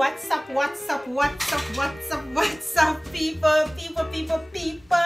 What's up, what's up, what's up, what's up, what's up, people, people, people, people.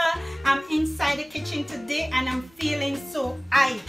I'm inside the kitchen today and I'm feeling so high.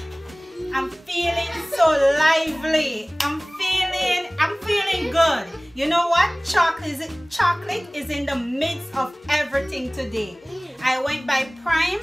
I'm feeling so lively. I'm feeling, I'm feeling good. You know what? Chocolate is, chocolate is in the midst of everything today. I went by Prime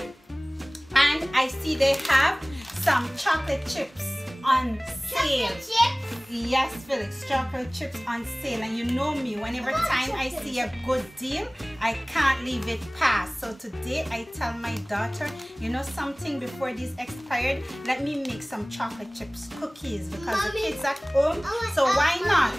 and I see they have some chocolate chips on sale. Chocolate chips? Yes, Felix, chocolate chips on sale. And you know me, whenever Oh, time I see a good deal, I can't leave it pass. So today I tell my daughter, you know something before this expired, let me make some chocolate chips cookies because the kids at home. So that why not?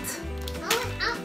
Out.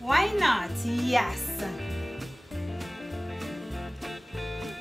Why not? Yes.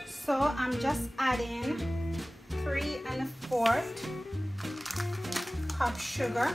So I'm just adding three and a fourth cup sugar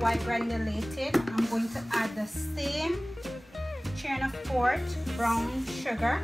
white granulated. I'm going to add the same three of fourth brown sugar.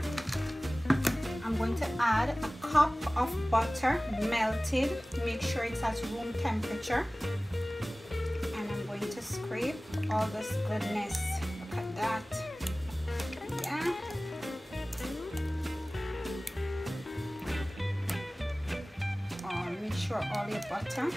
I'm going to add a cup of butter melted. Make sure it's at room temperature. And I'm going to scrape all this goodness. Look at that. Yeah. Oh, make sure all your butter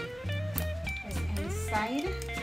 is inside.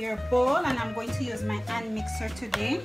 Your bowl, and I'm going to use my hand mixer today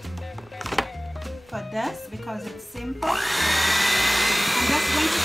for this because it's simple. I'm just going to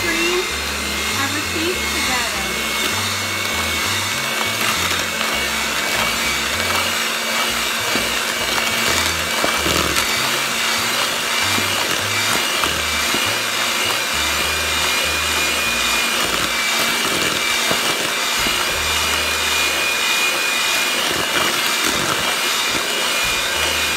cream everything together.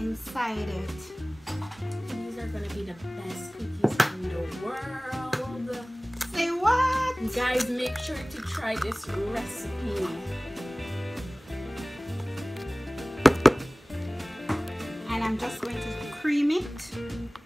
Inside it. These are gonna be the best cookies in the world. Say what? Guys, make sure to try this recipe. And I'm just going to cream it.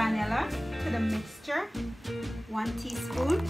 Vanilla to the mixture, one teaspoon,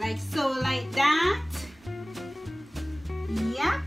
like so, like that. Yeah.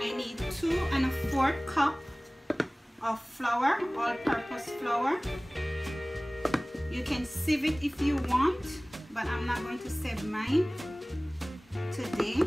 I need two and a fourth cup of flour, all-purpose flour. You can sieve it if you want, but I'm not going to sieve mine today.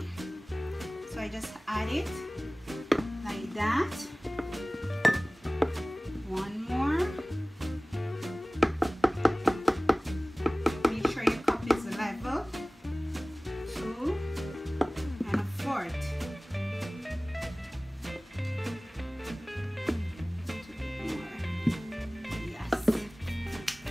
So I just add it like that.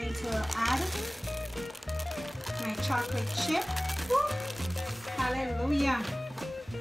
going to add my chocolate chip. Hallelujah.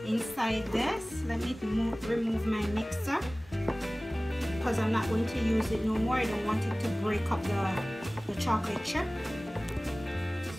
Inside this, let me move, remove my mixer because I'm not going to use it no more. I don't want it to break up the, the chocolate chip.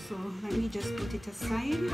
So let me just put it aside.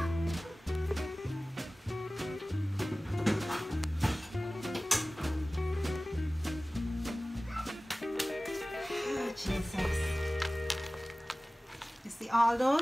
See all those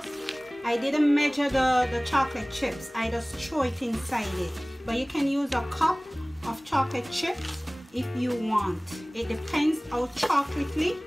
I didn't measure the, the chocolate chips. I just throw it inside it. But you can use a cup of chocolate chips if you want. It depends how chocolatey,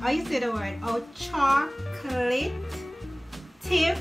how you say the word, how chocolate tip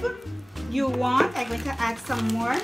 you want. I'm going to add some more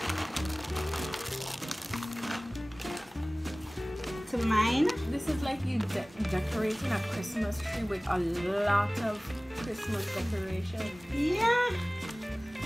to mine. This is like you de decorating a Christmas tree with a lot of Christmas decoration. Yeah.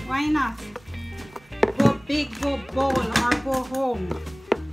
Why not? Go big, go bold, or go home.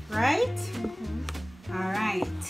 Right? Mm -hmm. All right.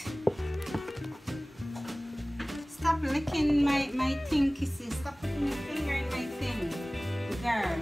Stop licking my, my thing, Kissy. Stop putting your finger in my thing. Girl.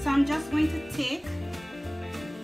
So I'm just going to take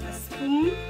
a spoon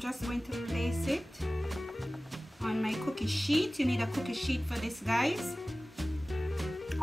I'm just going to place it on my cookie sheet. You need a cookie sheet for this, guys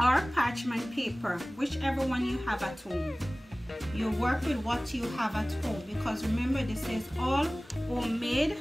or parchment paper, whichever one you have at home. You work with what you have at home because remember this is all homemade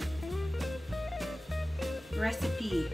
recipe.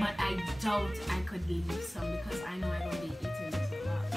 But I doubt I could leave some because I know I don't be eating this a lot.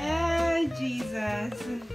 oh, Jesus.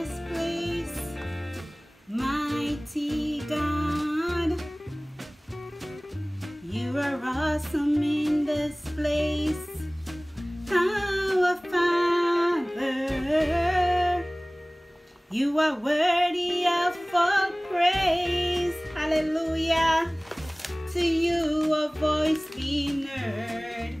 To you a voice be heard.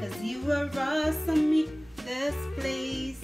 Cause you are awesome in this place,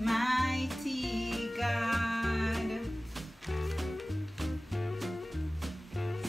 mighty God.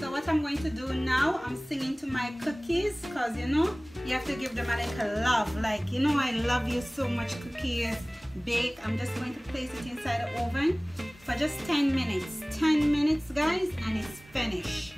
So what I'm going to do now, I'm singing to my cookies because you know, you have to give them a little love. Like, you know, I love you so much cookies bake. I'm just going to place it inside the oven for just 10 minutes. 10 minutes, guys, and it's finished.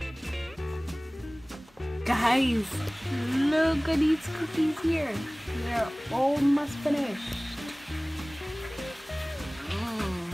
Guys, look at these cookies here. They're almost finished. Mm.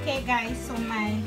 Okay, guys, so my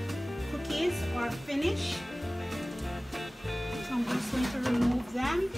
cookies are finished. So I'm just going to remove them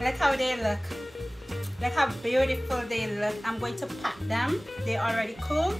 look how they look. Look how beautiful they look. I'm going to pack them. They're already cool.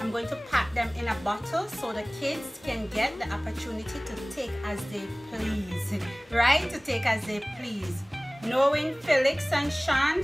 I'm going to pack them in a bottle so the kids can get the opportunity to take as they please. Right? To take as they please. Knowing Felix and Sean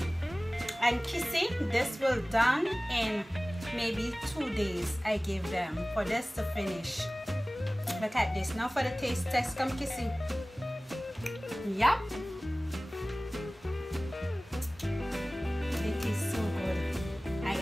and Kissy, this will done in maybe two days I give them for this to finish. Look at this. Now for the taste test. Come Kissy. Yep.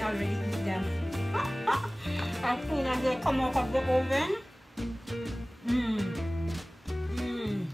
Already eat them. as soon as they come out of the oven. Mmm. Mmm.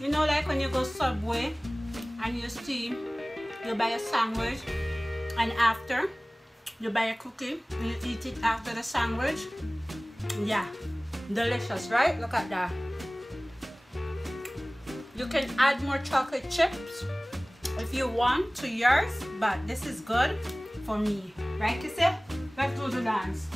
You know like when you go Subway and you see you buy a sandwich and after you buy a cookie and you eat it after the sandwich. Yeah. Delicious, right? Look at that. You can add more chocolate chips if you want to yours, but this is good for me. Right, Kissy? Let's do the dance.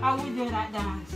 How we do that dance?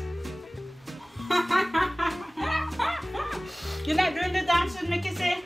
You're not doing the dance with me, Kissy?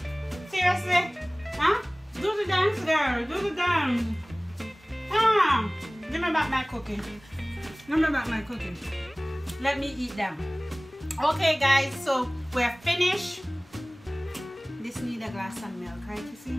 Seriously? Huh? Do the dance, girl. Do the dance. Ah, give me back my cookie. Give me back my cookie. Let me eat them. Okay, guys, so we're finished. This need a glass of milk, right? You see?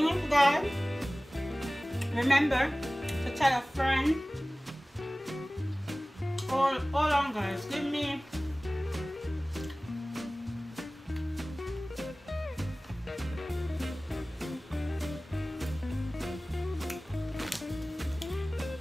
Finished, guys. Remember to tell a friend. Hold, hold on, guys. Give me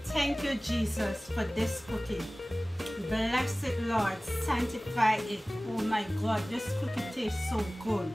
Thank you, Jesus, for this cookie. Bless it, Lord. Sanctify it. Oh my God, this cookie tastes so good.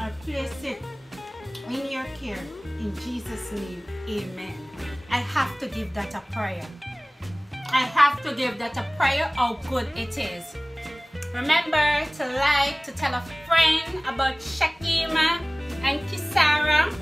I place it in your care. In Jesus' name, amen. I have to give that a prayer. I have to give that a prayer how good it is. Remember to like, to tell a friend about Shackema and Kisara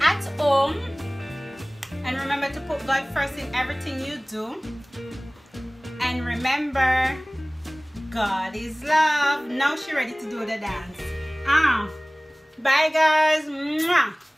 at home and remember to put God first in everything you do. And remember, God is love. Now she's ready to do the dance. Ah. Bye guys. Mwah.